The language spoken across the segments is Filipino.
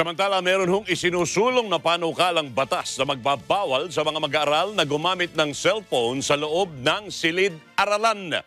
Samantala, meron hong isinusulong na panukalang batas na magbabawal sa mga mag-aaral na gumamit ng cellphone sa loob ng silid-aralan.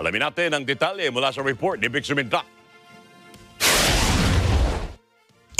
Alamin natin ang detalye mula sa report ni Vic Suminta.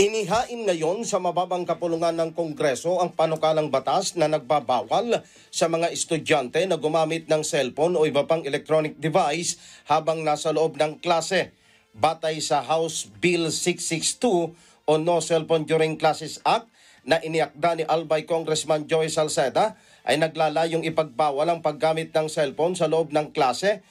Inihain ngayon sa mababang kapulungan ng Kongreso ang panukalang batas na nagbabawal sa mga estudyante na gumamit ng cellphone o iba pang electronic device habang nasa loob ng klase. Batay sa House Bill 662 o No Cellphone During Classes Act na iniakda ni Albay Congressman Joey Salceda ay naglalayong ipagbawal ang paggamit ng cellphone sa loob ng klase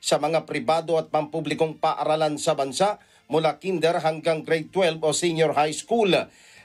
sa mga pribado at pampublikong paaralan sa bansa mula kinder hanggang grade 12 o senior high school.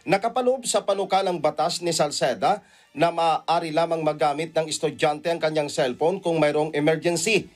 Nakapaloob sa panukalang batas ni Salceda na maaari lamang magamit ng estudyante ang kanyang cellphone kung mayroong emergency.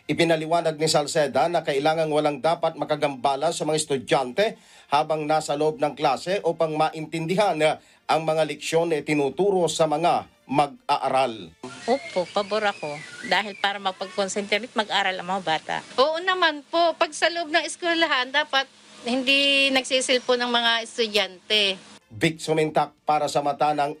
Ipinaliwanag ni Salceda na kailangang walang dapat makagambala sa mga estudyante habang nasa loob ng klase upang maintindihan ang mga leksyon na tinuturo sa mga mag-aaral. Opo, pabor ako. Dahil para mapag-concentrate, mag-aral ang mga bata. Oo naman po. Pag sa loob ng eskwelahan, dapat hindi nagsisilpo ng mga estudyante. Vic Sumintak para sa mata ng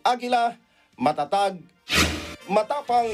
Agila, matatag, matapang,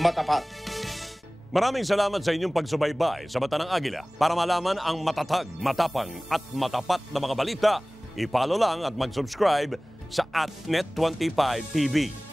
matapat. Maraming salamat sa inyong pagsubaybay sa Mata Agila. Para malaman ang matatag, matapang at matapat na mga balita, ipalo lang at mag-subscribe sa AtNet25 TV.